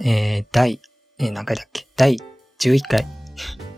えー、第、えー、何回だっけ？第11回。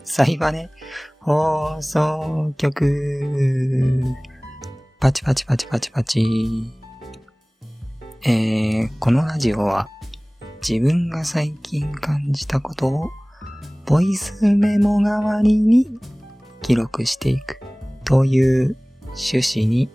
サイバネ放送局。パチパチパチパチパチ。えー、このラジオは自分が最近感じたことをボイスメモ代わりに記録していくという趣旨に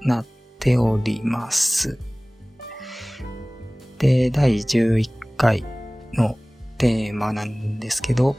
なっております。で、第11回のテーマなんですけど、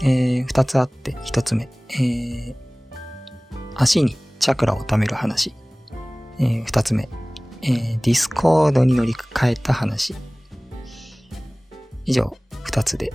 えー、二つあって、一つ目、えー、足にチャクラを貯める話。えー、二つ目、えー、 Discord に乗り換えた話。以上、二つで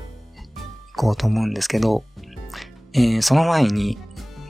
行こうと思うんですけど、えー、その前に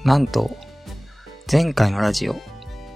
なんと、前回のラジオ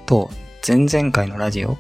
と前々回のラジオ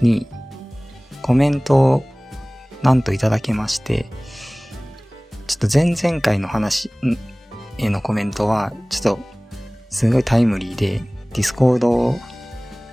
にコメントをなんといただけまして、ちょっと前々回の話へのコメントは、ちょっとすごいタイムリーで、ディスコード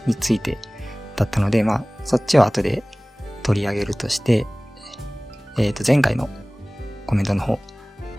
についてだったので、まあ、そっちは後で取り上げるとして、えっ、ー、と、前回のコメントの方、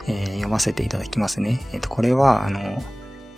えー、読ませていただきますね。えっ、ー、と、これは、あの、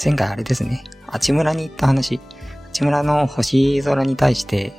前回あれですね、あちむらに行った話、あちむらの星空に対して、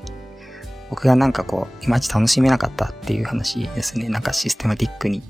僕がなんかこう、いまいち楽しめなかったっていう話ですね。なんかシステマティックに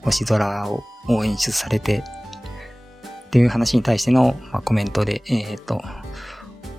星空を演出されて、っていう話に対しての、まあ、コメントで、えっ、ー、と、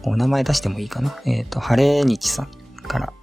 お名前出してもいいかな？えっ、ー、と、晴れ日さんから、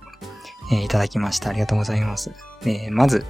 えー、いただきました。ありがとうございます。えー、まず、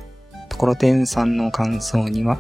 ところてんさんの感想には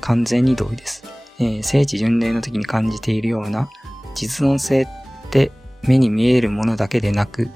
完全に同意です。えー、聖地巡礼の時に感じているような実存性って目に見えるものだけでなく、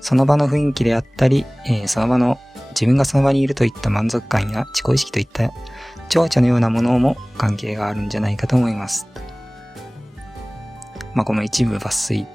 その場の雰囲気であったり、えー、その場の自分がその場にいるといった満足感や自己意識といった蝶々のようなものも関係があるんじゃないかと思います。まあ、この一部抜粋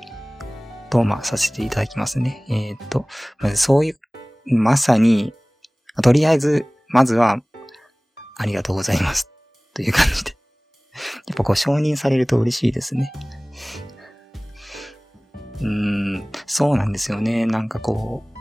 と、まあ、させていただきますね。えー、っと、まずそういう、まさに、とりあえず、まずは、ありがとうございます。という感じで。やっぱこう承認されると嬉しいですね。うん、そうなんですよね。なんかこう、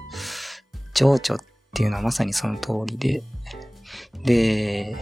情緒っていうのはまさにその通りで。で、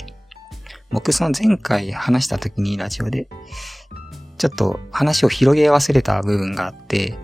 僕その前回話した時にラジオで、ちょっと話を広げ忘れた部分があって、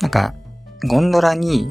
なんか、ゴンドラに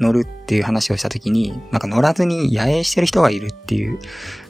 乗るっていう話をした時に、なんか乗らずに野営してる人がいるっていう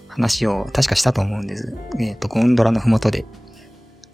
話を確かしたと思うんです。えっ、ー、と、ゴンドラのふもとで。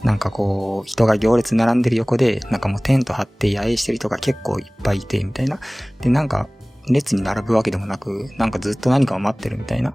なんかこう、人が行列並んでる横で、なんかもうテント張って野営してる人が結構いっぱいいて、みたいな。で、なんか、列に並ぶわけでもなく、なんかずっと何かを待ってるみたいな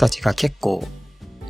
たちが結構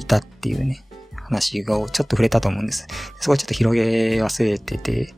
いたっていうね、話がちょっと触れたと思うんです。そこちょっと広げ忘れてて、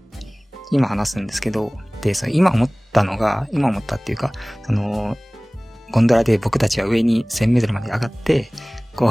今話すんですけど、で、その今思ったのが、今思ったっていうか、その、ゴンドラで僕たちは上に1000メートルまで上がって、こう、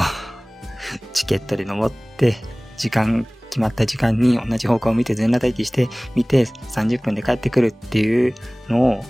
チケットで登って、時間、決まった時間に同じ方向を見て全裸待機して、見て30分で帰ってくるっていうのを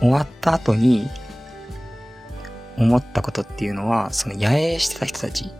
終わった後に思ったことっていうのは、その野営してた人たち。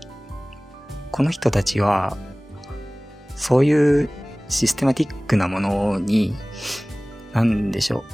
この人たちは、そういうシステマティックなものに、なんでしょう。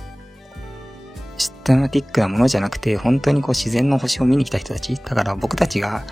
システマティックなものじゃなくて、本当にこう自然の星を見に来た人たち。だから僕たちが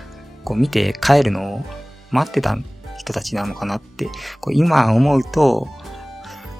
こう見て帰るのを待ってた人たちなのかなって、こう今思うと、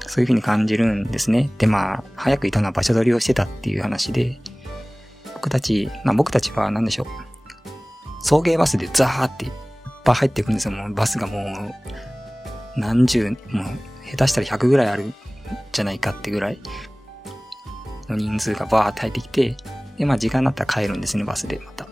そういう風に感じるんですね。で、まあ、早くいたのは場所取りをしてたっていう話で、僕たち、まあ僕たちは何でしょう。送迎バスでザーっていっぱい入っていくんですよ。もうバスがもう、何十、もう、下手したら100ぐらいあるんじゃないかってぐらいの人数がバーって入ってきて、で、まあ時間になったら帰るんですね、バスでまた。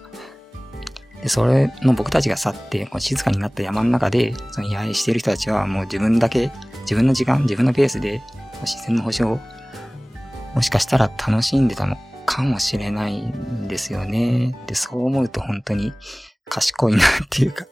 で、それの僕たちが去って、こう静かになった山の中で、その野営している人たちはもう自分だけ、自分の時間、自分のペースで、自然の星を、もしかしたら楽しんでたのかもしれないんですよね。で、そう思うと本当に賢いなっていうか、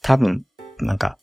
多分、なんか、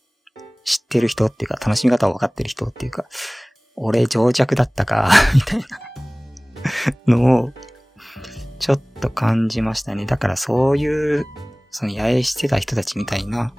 知ってる人っていうか、楽しみ方を分かってる人っていうか、俺情弱だったか、みたいなのを、ちょっと感じましたね。だからそういうその野営してた人たちみたいな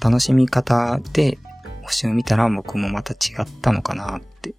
楽しみ方で星を見たら僕もまた違ったのかなって、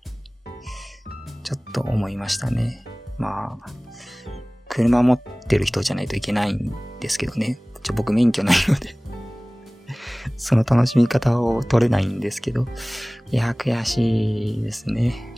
ちょっと思いましたね。まあ、車持ってる人じゃないといけないんですけどね。ちょ、僕免許ないので その楽しみ方を取れないんですけど、いや、悔しいですね。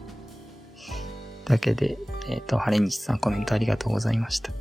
だけで、えっ、ー、と、晴れ日さんコメントありがとうございました。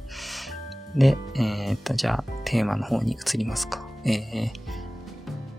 で、えっ、と、じゃあ、テーマの方に移りますか。えー、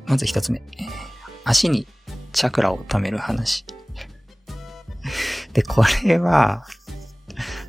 まず一つ目、えー、足にチャクラを貯める話。で、これは、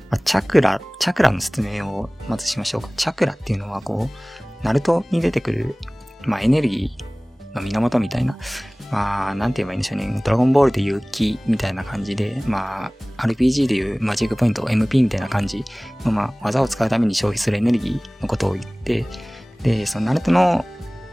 まあ、チャクラ、チャクラの説明をまずしましょうか。チャクラっていうのはこう、ナルトに出てくる、まあエネルギーの源みたいな、まあ、なんて言えばいいんでしょうね。ドラゴンボールでいう木みたいな感じで、まあ、RPG でいうマジックポイント、MP みたいな感じの、まあ、技を使うために消費するエネルギーのことを言って、で、そのナルトの、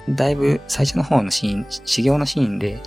だいぶ最初の方のシーン、修行のシーンで、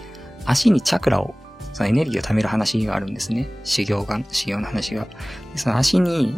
足にチャクラを、そのエネルギーを貯める話があるんですね。修行が、修行の話が。その足に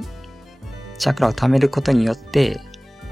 チャクラを貯めることによって、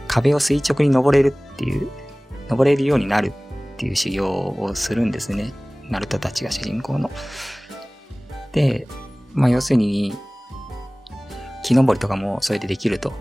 壁を垂直に登れるっていう、登れるようになるっていう修行をするんですね。ナルトたちが主人公の。で、まあ要するに、木登りとかもそれでできると。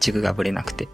軸がぶれなくて。っ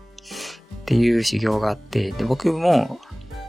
ていう修行があって、で、僕も、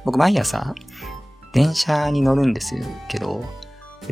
僕毎朝、電車に乗るんですけど、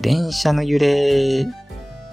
電車の揺れ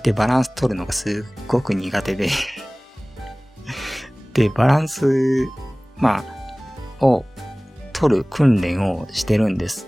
でバランス取るのがすっごく苦手でで、バランス、まあ、を取る訓練をしてるんです。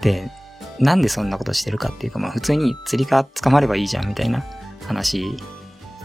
で、なんでそんなことしてるかっていうか、まあ普通に釣りか捕まればいいじゃんみたいな話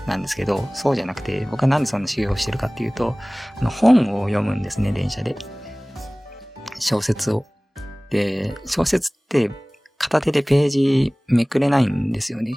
なんですけど、そうじゃなくて、僕はなんでそんな修行してるかっていうと、あの本を読むんですね、電車で。小説を。で、小説って片手でページめくれないんですよね。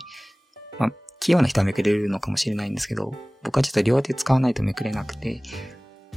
まあ、器用な人はめくれるのかもしれないんですけど、僕はちょっと両手使わないとめくれなくて、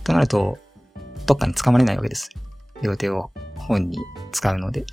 となると、どっかに掴まれないわけです。両手を本に使うので。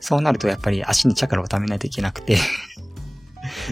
そうなるとやっぱり足にチャクラを貯めないといけなくて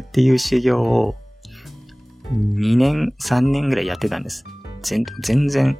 っていう修行を2年、3年ぐらいやってたんです。全全然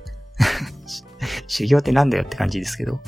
修行ってなんだよって感じですけど、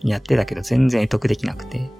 やってたけど全然得できなくて、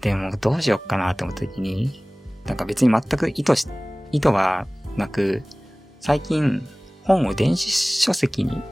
でもどうしよっかなって思った時に、なんか別に全く意図し、意図はなく、最近本を電子書籍に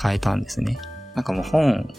変えたんですね。なんかもう本、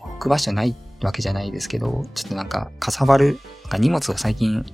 置く場所ないわけじゃないですけど、ちょっとなんかかさばる、なんか荷物を最近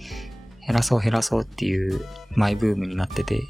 減らそう減らそうっていうマイブームになってて、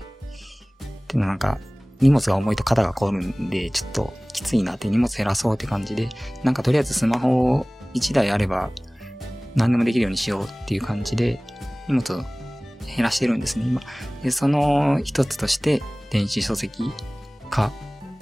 でもなんか荷物が重いと肩が凝るんで、ちょっときついなって荷物減らそうって感じで、なんかとりあえずスマホを1台あれば何でもできるようにしようっていう感じで荷物を減らしてるんですね、今。で、その一つとして電子書籍化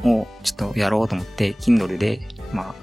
をちょっとやろうと思って、Kindle で、まあ、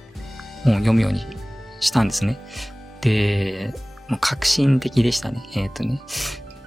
本を読むようにしたんですね。で、もう革新的でしたね。えっ、ー、とね、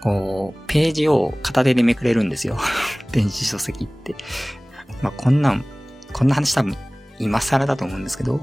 こう、ページを片手でめくれるんですよ。電子書籍って。まあ、こんなん、こんな話多分、今更だと思うんですけど、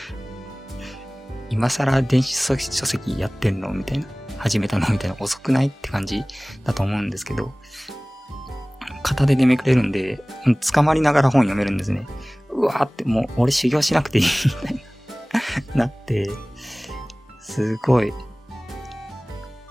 今更電子書籍やってんのみたいな。始めたのみたいな。遅くないって感じだと思うんですけど、片手でめくれるんで、捕まりながら本読めるんですね。うわーってもう俺修行しなくていいみたいななって、すごい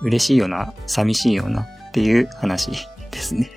嬉しいよな、寂しいよなっていう話ですね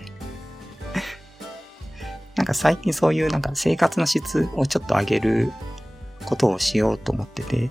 なんか最近そういうなんか生活の質をちょっと上げることをしようと思ってて、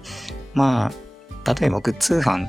まあ、例えば僕通販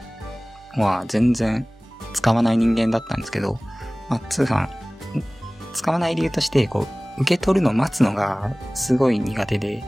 は全然使わない人間だったんですけど、まあ通販使わない理由として、こう、受け取るのを待つのがすごい苦手で、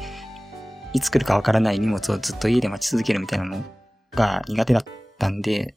いつ来るかわからない荷物をずっと家で待ち続けるみたいなのが苦手だったんで、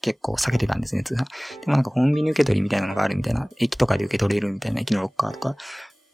結構避けてたんですね、通販。でもなんかコンビニ受け取りみたいなのがあるみたいな、駅とかで受け取れるみたいな、駅のロッカーとかっ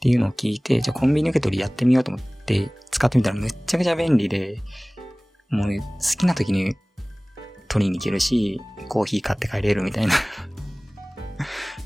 ていうのを聞いて、じゃあコンビニ受け取りやってみようと思って使ってみたらめっちゃくちゃ便利で、もう好きな時に取りに行けるし、コーヒー買って帰れるみたいな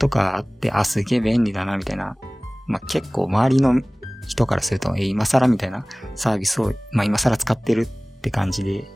とかあって、あ、すげえ便利だな、みたいな。まあ、結構周りの人からすると、え、今更みたいなサービスを、まあ、今更使ってるって感じで、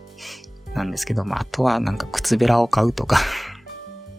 なんですけど、まあ、あとはなんか靴べらを買うとか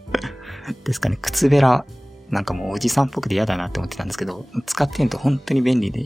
ですかね、靴べら、なんかもうおじさんっぽくて嫌だなって思ってたんですけど、使ってみると本当に便利で、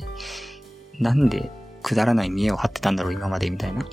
なんでくだらない見栄を張ってたんだろう、今までみたいな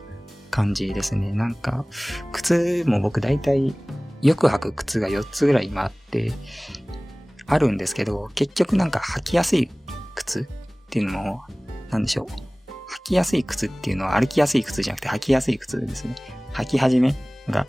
感じですね。なんか、靴も僕大体よく履く靴が4つぐらい今あって、あるんですけど、結局なんか履きやすい靴っていうのも、なんでしょう。履きやすい靴っていうのは歩きやすい靴じゃなくて履きやすい靴ですね。履き始めが、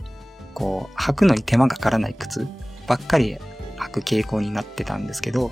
こう、履くのに手間がかからない靴ばっかり履く傾向になってたんですけど、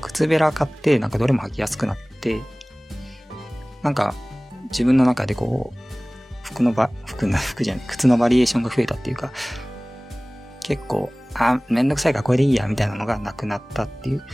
靴べら買ってなんかどれも履きやすくなって、なんか自分の中でこう、服のば、服の、服じゃない、靴のバリエーションが増えたっていうか、結構、あ、めんどくさいからこれでいいや、みたいなのがなくなったっていう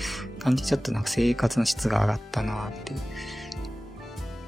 感じ、ちょっとなんか生活の質が上がったなっていう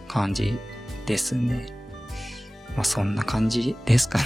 感じですね。まあそんな感じですかね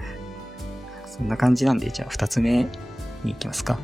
そんな感じなんで、じゃあ二つ目に行きますか。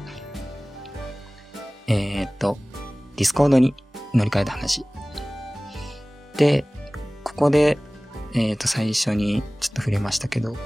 えー、っと、ディスコードに乗り換えた話。で、ここで、えっ、と、最初にちょっと触れましたけど、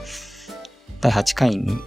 第8回に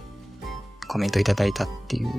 コメントいただいたっていう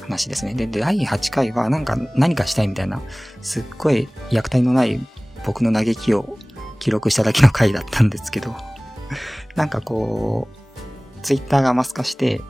話ですね。で、第8回はなんか何かしたいみたいな、すっごい虐待のない僕の嘆きを記録しただけの回だったんですけど、なんかこう、ツイッターがマス化して、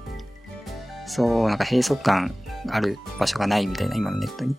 そう、なんか閉塞感ある場所がないみたいな、今のネットに。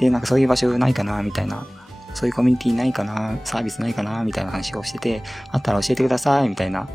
で、なんかそういう場所ないかな、みたいな。そういうコミュニティないかな、サービスないかな、みたいな話をしてて、あったら教えてください、みたいな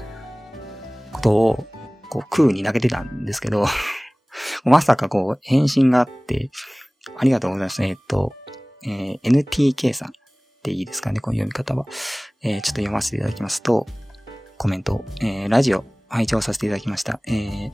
ことを、こう、空に投げてたんですけど まさかこう、返信があって、ありがとうございます。えっと、えー、NTK さんっていいですかね、この読み方は。えー、ちょっと読ませていただきますと、コメント、えー、ラジオ、拝聴させていただきました。えー、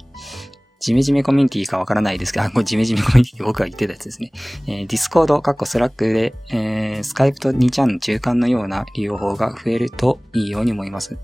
ジメジメコミュニティかわからないですけど、あ、これジメジメコミュニティ僕が言ってたやつですね。えー、ディスコード、カッコスラックで、えー、スカイプと2ちゃん中間のような利用法が増えるといいように思います。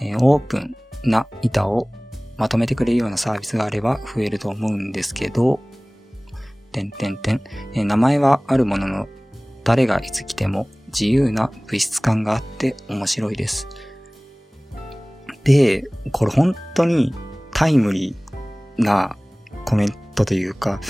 えー、オープンな板をまとめてくれるようなサービスがあれば増えると思うんですけど、てんてんてん。名前はあるものの、誰がいつ来ても自由な部室感があって面白いです。で、これ本当にタイムリーなコメントというか、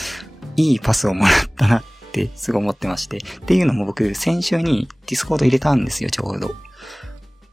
いいパスをもらったなってすごい思ってまして。っていうのも僕、先週にディスコード入れたんですよ、ちょうど。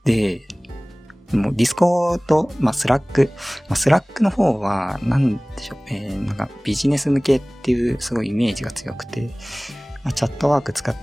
で、もうディスコード、まあ、スラック、まあ、スラックの方は、なんでしょう、えー、なんかビジネス向けっていうすごいイメージが強くて、まあ、チャットワーク使っ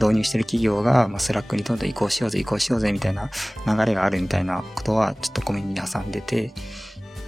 導入してる企業が、まあ、スラックにどんどん移行しようぜ、移行しようぜ、みたいな流れがあるみたいなことは、ちょっとコメントに挟んでて、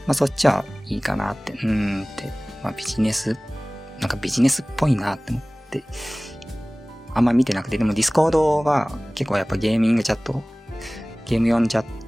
まあそっちはいいかなって、うーんって、まあビジネス、なんかビジネスっぽいなって思って、あんま見てなくて、でもディスコードが結構やっぱゲーミングチャット、ゲーム用のチャット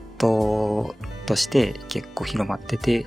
として結構広まってて、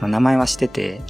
ま、名前は知ってて、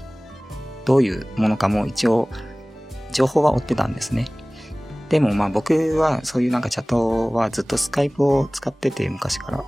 どういうものかも一応情報は追ってたんですね。でもまあ僕はそういうなんかチャットはずっとスカイプを使ってて昔から。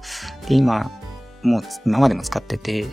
で今、もう今までも使ってて、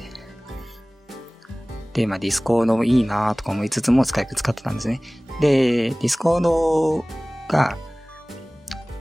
で、まあ、ディスコードいいなとか思いつつもスカイプ使ってたんですね。で、ディスコードが、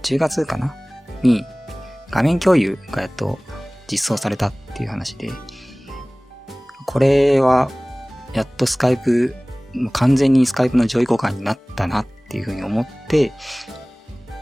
10月かな？に、画面共有がやっと実装されたっていう話で、これは、やっとスカイプ、完全にスカイプの上位互換になったなっていうふうに思って、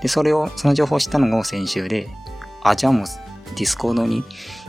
で、それを、その情報を知ったのが先週で、あ、じゃあもうディスコードに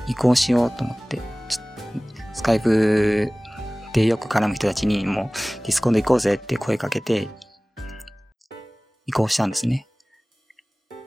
移行しようと思って、スカイプでよく絡む人たちにもうディスコード行こうぜって声かけて移行したんですね。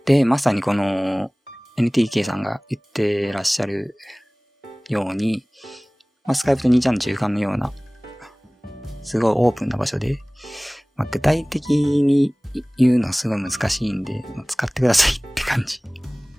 で、まさにこの NTK さんが言ってらっしゃるように、まあ、スカイプと2ちゃんの中間のような、すごいオープンな場所で、まあ、具体的に言うのはすごい難しいんで、まあ、使ってくださいって感じ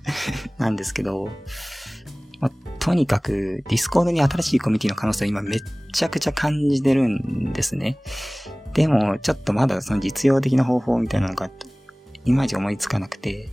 なんですけど、まあ、とにかく、ディスコードに新しいコミュニティの可能性を今めっちゃくちゃ感じてるんですね。でも、ちょっとまだその実用的な方法みたいなのが、いまいち思いつかなくて、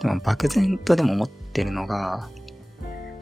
でも漠然とでも思ってるのが、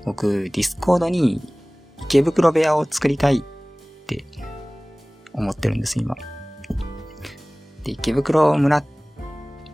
僕、ディスコードに池袋部屋を作りたいって思ってるんです、今。で、池袋村、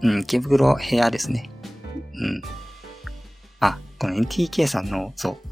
うん、池袋部屋ですね。うん。あこの NTK さんの、そう、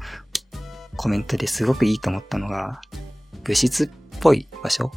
コメントですごくいいと思ったのが、部室っぽい場所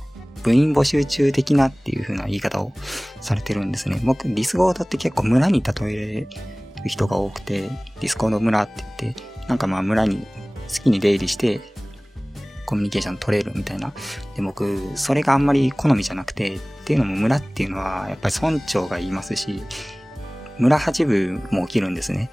部員募集中的なっていう風な言い方をされてるんですね。僕、ディスコードって結構村に例える人が多くて、ディスコード村って言って、なんかまあ村に好きに出入りして、コミュニケーション取れるみたいな。で、僕、それがあんまり好みじゃなくて、っていうのも村っていうのは、やっぱり村長がいますし、村八部も起きるんですね。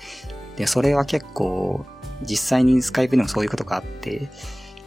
で、それは結構、実際にスカイプでもそういうことがあって、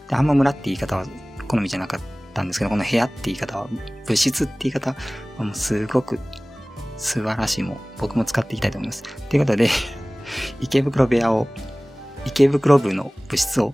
で、あんま村って言い方は好みじゃなかったたんですけど、この部屋って言い方は、物質って言い方はもうすごく素晴らしいも僕も使っていきたいと思います。ということで 池袋部屋を、池袋部の物質を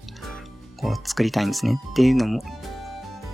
こう作りたいんですね。っていうのも、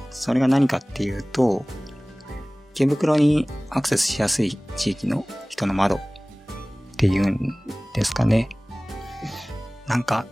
それが何かっていうと、池袋にアクセスしやすい地域の人の窓っていうんですかね。なんか、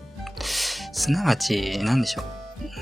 すなわち、なんでしょ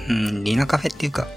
う。うん、リナカフェっていうか、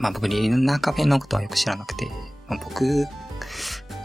まあ僕リナカフェのことはよく知らなくて、まあ、僕、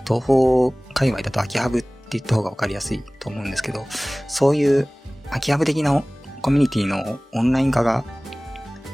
東方界隈だと秋葉部って言った方がわかりやすいと思うんですけど、そういう秋葉部的なコミュニティのオンライン化が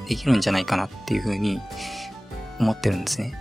できるんじゃないかなっていうふうに思ってるんですね。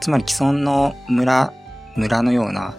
つまり既存の村、村のような、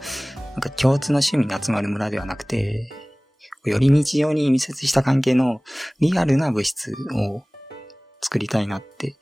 なんか共通の趣味に集まる村ではなくて、より日常に密接した関係のリアルな物質を作りたいなって、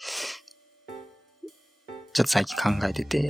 ちょっと最近考えてて、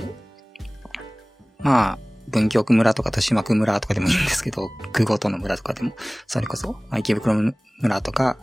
まあ、文京区村とか豊島区村とかでもいいんですけど、区ごとの村とかでも、それこそ、まあ、池袋村とか、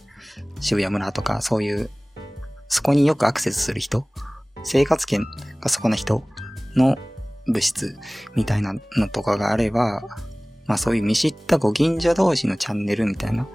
渋谷村とか、そういう、そこによくアクセスする人、生活圏がそこの人の物質みたいなのとかがあれば、まあそういう見知ったご近所同士のチャンネルみたいな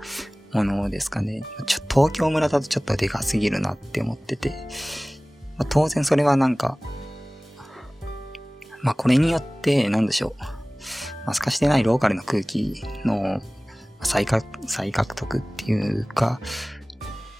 ものですかね。ちょ、東京村だとちょっとでかすぎるなって思ってて、まあ、当然それはなんか、まあこれによって、なんでしょう。まあ、透かしてないローカルの空気の再獲、再獲得っていうか、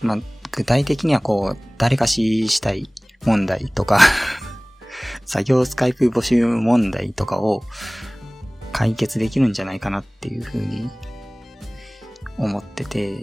まあ具体的にはこう、誰かししたい問題とか 作業スカイプ募集問題とかを解決できるんじゃないかなっていうふうに思ってて、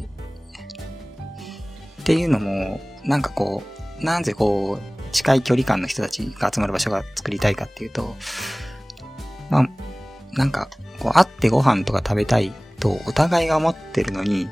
っていうのも、なんかこう、なぜこう、近い距離感の人たちが集まる場所が作りたいかっていうと、まあ、なんか、こう、会ってご飯とか食べたいとお互いが思ってるのに、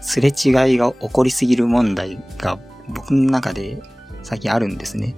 すれ違いが起こりすぎる問題が僕の中で最近あるんですね。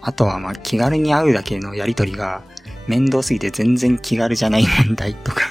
あとはまあ気軽に会うだけのやりとりが面倒すぎて全然気軽じゃない問題とか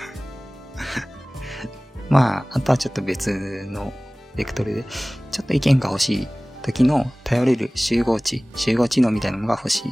まあ、あとはちょっと別のベクトルで、ちょっと意見が欲しい時の頼れる集合値、集合知能みたいなのが欲しい、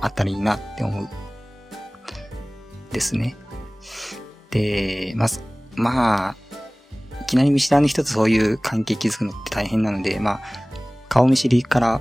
あったらいいなって思う。ですね。で、まず、まあ、いきなり見知らぬ人とそういう関係築くのって大変なので、まあ、顔見知りから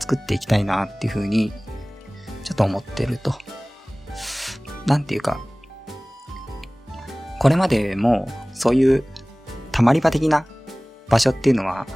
作っていきたいなっていうふうに、ちょっと思ってると。なんていうか、これまでもそういう溜まり場的な場所っていうのは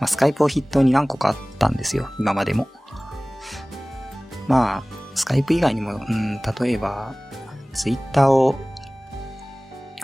まあ、スカイプを筆頭に何個かあったんですよ、今までも。まあ、スカイプ以外にも、うん、例えば、ツイッターを、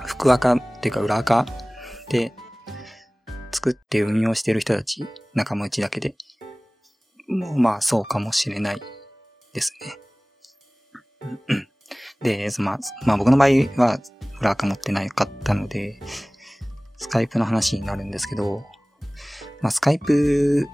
福赤っていうか裏赤で作って運用してる人たち、仲間内だけで。もうまあそうかもしれないですね。で、まあ、まあ僕の場合は裏垢持ってなかったので、スカイプの話になるんですけど、まあ、スカイプ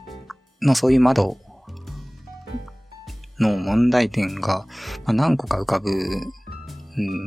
のそういう窓の問題点が、まあ、何個か浮かぶ、うん、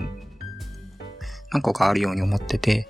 何個かあるように思ってて、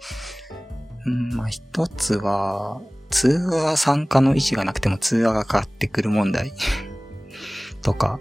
うん、まあ、一つは、通話参加の意思がなくても通話がかかってくる問題 とか、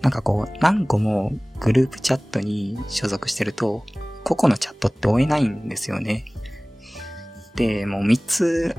なんかこう、何個もグループチャットに所属してると、個々のチャットって追えないんですよね。で、もう3つ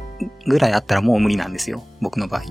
ぐらいあったらもう無理なんですよ。僕の場合。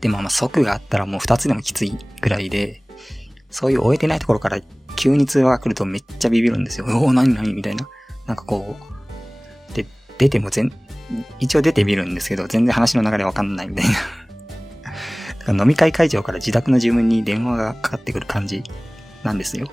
でもまあ速があったらもう2つでもきついぐらいで、そういう終えてないところから急に通話が来るとめっちゃビビるんですよ。おお、なになにみたいな。なんかこう、で、出ても全、一応出てみるんですけど、全然話の流れわかんないみたいな。だから飲み会会場から自宅の自分に電話がかかってくる感じなんですよ。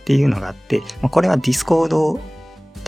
っていうのがあって、ま、これはディスコード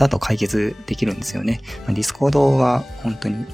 だと解決できるんですよね。まあ、ディスコードは本当に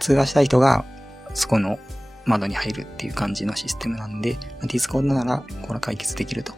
通話したい人がそこの窓に入るっていう感じのシステムなんで、ま、ディスコードならこれは解決できると。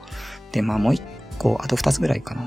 で、まあもう一個、あと二つぐらいかな。あ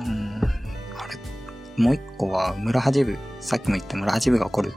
れ、もう一個は村八部、さっきも言った村八部が起こる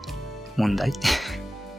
問題。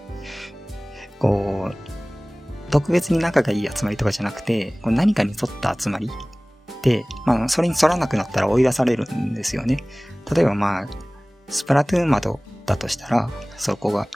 こう、特別に仲がいい集まりとかじゃなくて、こう何かに沿った集まりで、まあ、それに沿らなくなったら追い出されるんですよね。例えばまあ、スプラトゥーンマドだとしたら、そこが、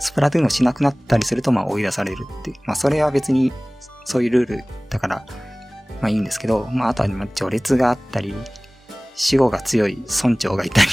スプラトゥーンをしなくなったりすると、まあ追い出されるっていう。まあそれは別に、そういうルールだから、まあいいんですけど、まああとは序列があったり、死後が強い村長がいたり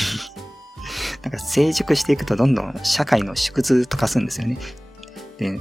なんか成熟していくとどんどん社会の縮図とかすんですよね。で、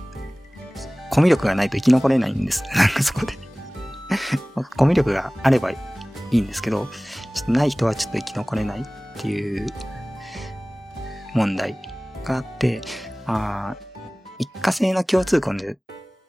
コミュ力がないと生き残れないんです。なんかそこで コミュ力があればいいんですけど、ちょっとない人はちょっと生き残れないっていう問題があって、まあ、一過性の共通項で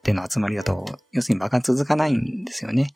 での集まりだと、要するに場が続かないんですよね。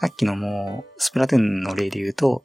さっきのもう、スプラトゥーンの例で言うと、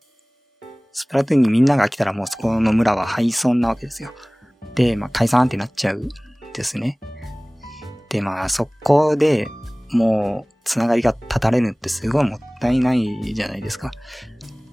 スプラトゥーンにみんなが来たらもうそこの村は廃村なわけですよ。で、まあ解散ってなっちゃうんですね。で、まあそこでもうつながりが立たれるってすごいもったいないじゃないですか。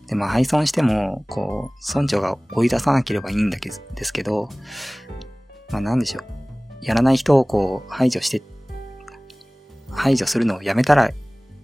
で、まあ廃村しても、こう、村長が追い出さなければいいんだけですけど、まあなんでしょう。やらない人をこう排除して、排除するのをやめたらい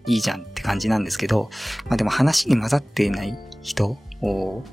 いじゃんって感じなんですけど、まあでも話に混ざっていない人を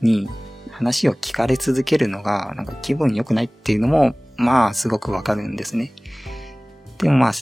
に話を聞かれ続けるのがなんか気分良くないっていうのも、まあすごくわかるんですね。でもまあ、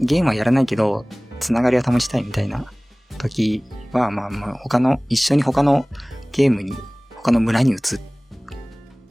ゲームはやらないけど、つながりは保ちたいみたいな時は、まあまあ他の、一緒に他のゲームに、他の村に移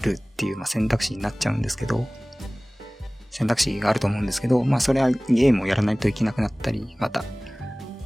るっていう、まあ、選択肢になっちゃうんですけど、選択肢があると思うんですけど、まあそれはゲームをやらないといけなくなったり、また、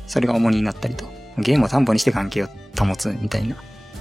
それが重荷になったりと、ゲームを担保にして関係を保つみたいな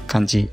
感じ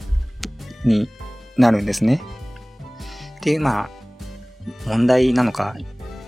になるんですね。っていう、まあ、問題なのか、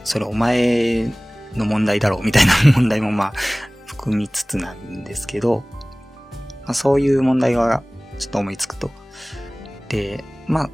それお前の問題だろうみたいな問題もまあ、含みつつなんですけど、まあ、そういう問題がちょっと思いつくと。で、まあ、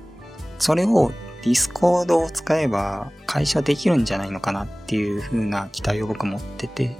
それをディスコードを使えば解消できるんじゃないのかなっていう風な期待を僕持ってて、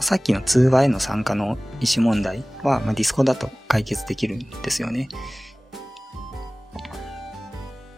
さっきの通話への参加の意思問題は、まあ、ディスコードだと解決できるんですよね。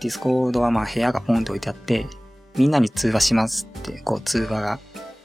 ディスコードはまあ部屋がポンと置いてあって、みんなに通話しますって、こう通話が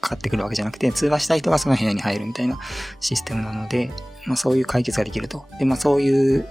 かかってくるわけじゃなくて、通話したい人がその部屋に入るみたいなシステムなので、まあそういう解決ができると。で、まあそういう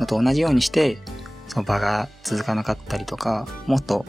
のと同じようにして、その場が続かなかったりとか、もっと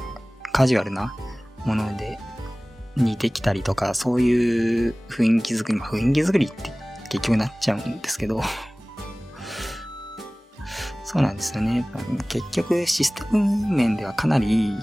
カジュアルなもので、にできたりとか、そういう雰囲気作り、まあ雰囲気作りって結局なっちゃうんですけど そうなんですよね。結局システム面ではかなりいい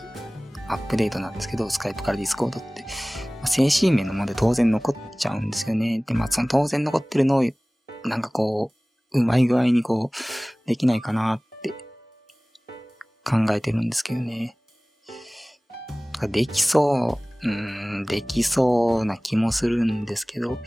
アップデートなんですけど、スカイプからディスコードって。精神面のもので当然残っちゃうんですよね。で、まあその当然残ってるのを、なんかこう、うまい具合にこう、できないかなって考えてるんですけどね。できそう、うん、できそうな気もするんですけど、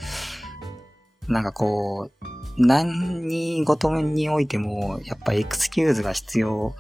なんかこう、何事においても、やっぱエクスキューズが必要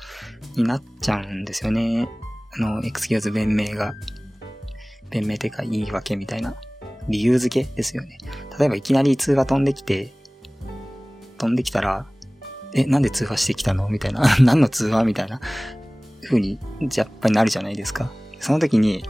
になっちゃうんですよね。あの、エクスキューズ弁明が。弁明っていうか言い訳みたいな。理由付けですよね。例えばいきなり通話飛んできて、飛んできたら、え、なんで通話してきたの？みたいな。何の通話？みたいな風に、やっぱりなるじゃないですか。その時に、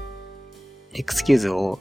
エクスキューズを、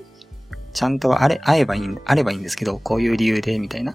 ちゃんとあれ、会えばいい、あればいいんですけど、こういう理由で、みたいな。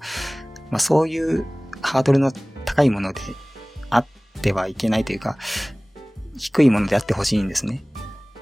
まあそういうハードルの高いものであってはいけないというか、低いものであってほしいんですね。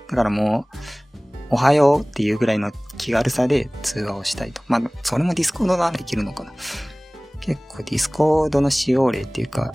だからもう、おはようっていうぐらいの気軽さで通話をしたいと。まあ、それもディスコードならできるのかな。結構ディスコードの使用例っていうか、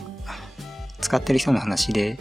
使ってる人の話で、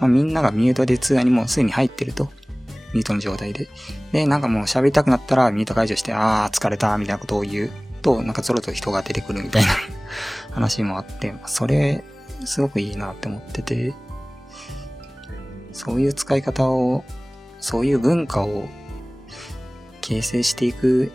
まあ、みんながミュートで通話にもうすでに入ってると。ミュートの状態で。で、なんかもう喋りたくなったらミュート解除して、あー疲れたみたいなことを言うと、なんかゾロと人が出てくるみたいな 話もあって、それ、すごくいいなって思ってて、そういう使い方を、そういう文化を形成していく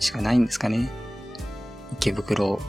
しかないんですかね。池袋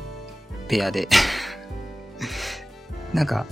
ペアで なんか、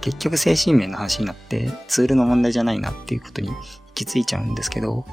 結局精神面の話になってツールの問題じゃないなっていうことに行き着いちゃうんですけど、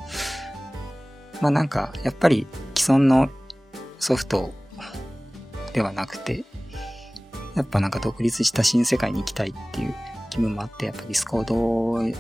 まあなんか、やっぱり既存のソフトではなくて、やっぱなんか独立した新世界に行きたいっていう気分もあって、やっぱディスコード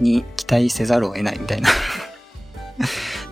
に期待せざるを得ないみたいな。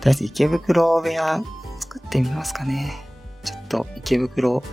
とりあえず池袋部屋作ってみますかね。ちょっと池袋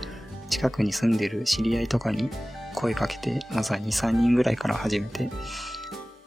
近くに住んでる知り合いとかに声かけて、まずは2、3人ぐらいから始めて、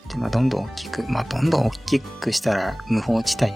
で、まあ、どんどん大きく、まあ、どんどん大きくしたら無法地帯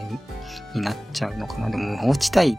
になっちゃうのかな。でも無法地帯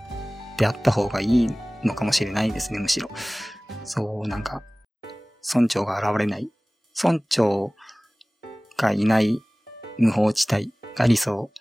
であった方がいいのかもしれないですね、むしろ。そう、なんか、村長が現れない。村長がいない無法地帯が理想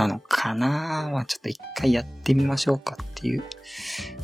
なのかな？まあちょっと一回やってみましょうかっていう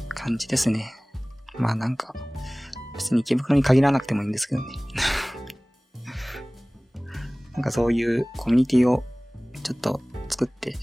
感じですね。まあなんか、別に池袋に限らなくてもいいんですけどね。なんかそういうコミュニティをちょっと作って、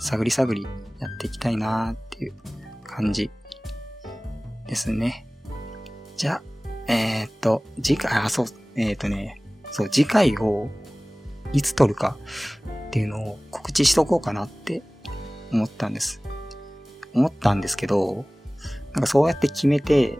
探り探りやっていきたいなーっていう感じですね。じゃあ、えー、っと、次回、あ、そう、えー、っとね、そう、次回をいつ撮るかっていうのを告知しとこうかなって思ったんです。思ったんですけど、なんかそうやって決めて、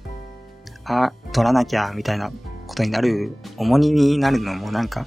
あ、撮らなきゃ、みたいなことになる、重荷になるのもなんか、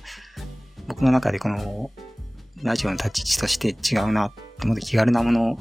僕の中でこの、ラジオの立ち位置として違うなってもっと気軽なもの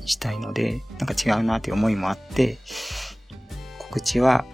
にしたいので、なんか違うなっていう思いもあって、告知は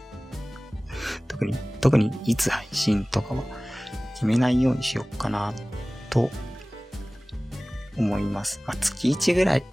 特に、特にいつ配信とかは決めないようにしようかなと思います。まあ、月1ぐらい、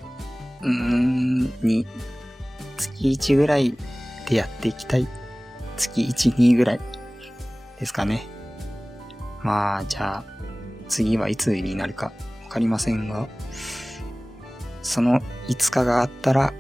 うーん、に、月1ぐらいでやっていきたい。月1、2ぐらいですかね。まあ、じゃあ、次はいつになるかわかりませんが、その5日があったら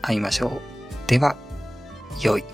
会いましょう。では、良い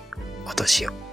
お年を。